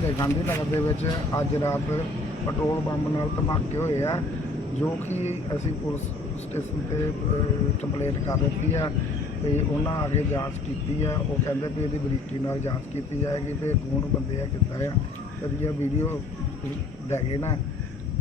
ਸਾਡੇ ਗਾਂਧੀ ਨਗਰ ਦੇ ਵਿੱਚ ਅੱਜ ਰਾਤ ਪੈਟਰੋਲ ਬੰਬ ਨਾਲ ਧਮਾਕੇ ਹੋਏ ਆ, ਜੋ ਕਿ ਅਸੀਂ ਪੁਲਿਸ ਸਟੇਸ਼ਨ ਤੇ ਕੰਪਲੇਂਟ ਕਰ ਦਿੱਤੀ ਆ ਵੀ ਉਹਨਾਂ ਆ ਕੇ ਜਾਂਚ ਕੀਤੀ ਆ। ਉਹ ਕਹਿੰਦੇ ਵੀ ਇਹਦੀ ਬਰੀਕੀ ਨਾਲ ਜਾਂਚ ਕੀਤੀ ਜਾਏਗੀ ਵੀ ਕੌਣ ਬੰਦੇ ਆ ਕਿੱਦਾਂ ਆ। ਇਹਦੀਆਂ ਵੀਡੀਓ ਲੈ ਗਏ ਨਾ।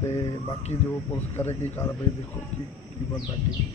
ਤੇ ਬਾਕੀ ਜੋ ਪੁਲਿਸ ਕਰੇਗੀ ਕਾਰਵਾਈ ਦੇਖੋ ਕੀ ਕੀ ਬੰਦਾ ਕੀ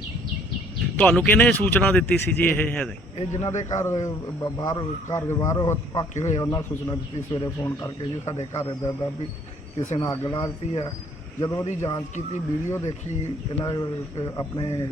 ਤੁਹਾਨੂੰ ਕਿਹਨੇ ਸੂਚਨਾ ਦਿੱਤੀ ਸੀ ਜੀ ਇਹ ਹੈ ਇਹ ਜਿਨ੍ਹਾਂ ਦੇ ਘਰ ਬ- ਬਾਹਰ ਘਰ ਦੇ ਬਾਹਰ ਉਹ ਧਮਾਕੇ ਹੋਏ ਉਹਨਾਂ ਸੂਚਨਾ ਦਿੱਤੀ ਸਵੇਰੇ ਫੋਨ ਕਰਕੇ ਜੀ ਸਾਡੇ ਘਰ ਇਦਾਂ ਦਾ ਵੀ ਕਿਸੇ ਨੇ ਅੱਗ ਲਾ ਦਿੱਤੀ ਆ। ਜਦੋਂ ਉਹਦੀ ਜਾਂਚ ਕੀਤੀ ਵੀਡੀਓ ਦੇਖੀ ਇਹਨਾਂ ਅਹ, ਆਪਣੇ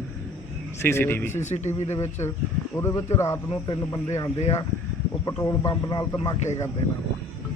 ਸੀਸੀਟੀਵੀ। ਸੀਸੀਟੀਵੀ ਦੇ ਵਿੱਚ ਉਹਦੇ ਵਿੱਚ ਰਾਤ ਨੂੰ ਤਿੰਨ ਬੰਦੇ ਆਉਂਦੇ ਆ ਉਹ ਪੈਟਰੋਲ ਪੰਪ ਨਾਲ ਧਮਾਕੇ ਕਰਦੇ ਨੇ।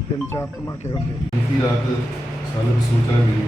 ਤਿੰਨ ਚਾਰ ਧਮਾਕੇ ਹੁੰਦੇ ਬੀਤੀ ਰਾਤ ਸਾਨੂੰ ਸੂਚਨਾ ਮਿਲੀ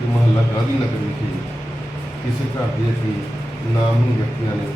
ਕਿ ਮੁਹੱਲਾ ਗਾਂਧੀ ਨਗਰ ਵਿਖੇ ਕਿਸੇ ਘਰ ਦੇ ਨਾਮ ਨਾਮਨੂ ਵਿਅਕਤੀਆਂ ਨੇ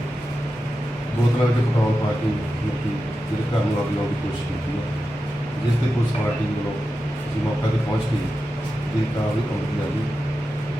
ਬੋਤਲਾਂ ਵਿੱਚ ਪੈਟਰੋਲ ਪਾ ਕੇ ਮੱਕੀ ਜਿਹੜੇ ਘਰ ਨੂੰ ਅੱਗ ਲਾਉਣ ਦੀ ਕੋਸ਼ਿਸ਼ ਕੀਤੀ ਹੈ, ਜਿਸ ਤੇ ਪੁਲਿਸ ਪਾਰਟੀ ਵੱਲੋਂ ਅਸੀਂ ਮੌਕੇ ਤੇ ਪਹੁੰਚ ਕੇ ਇਹ ਕਾਰਵਾਈ ਕੀਤੀ ਆ ਗਈ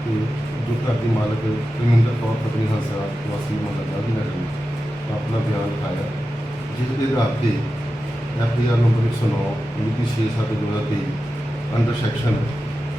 ਤੇ ਜੋ ਘਰ ਦੀ ਮਾਲਕ ਰਮਿੰਦਰ ਕੌਰ ਪਤਨੀ ਹੰਸਾ ਵਾਸੀ ਮੁਹੱਲਾ ਗਾਂਧੀ ਨਗਰ ਨੇ ਆਪਣਾ ਬਿਆਨ ਲਿਖਾਇਆ, ਜਿਸ ਦੇ ਆਧਾਰ ਤੇ ਐਫਆਈਆਰ ਨੰਬਰ 109 ਮਿਤੀ 6/7/2023 ਅੰਡਰ ਸੈਕਸ਼ਨ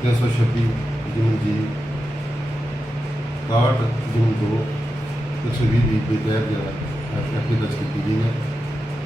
326 ਜਿਮਨ ਜੀ 61 ਜਿਮਨ 2 120 ਦੀ ਦੇ ਤਹਿਤ ਜਿਹੜਾ ਐਫਆਈਆਰ ਦਰਜ ਕੀਤੀ ਗਈ ਹੈ।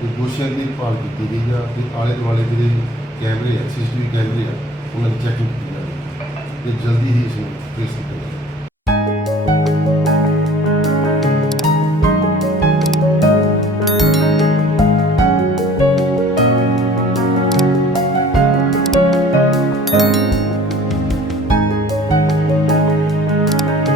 ਤੇ ਦੋਸ਼ੀਆਂ ਦੀ ਭਾਲ ਕੀਤੀ ਗਈ ਹੈ ਤੇ ਆਲੇ ਦੁਆਲੇ ਜਿਹੜੇ ਕੈਮਰੇ ਆ ਵੀ ਕੈਮਰੇ ਆ, ਉਹਨਾਂ ਦੀ ਚੈਕਿੰਗ ਕੀਤੀ ਜਾ ਰਹੀ ਹੈ ਤੇ ਜਲਦੀ ਹੀ ਇਸ ਨੂੰ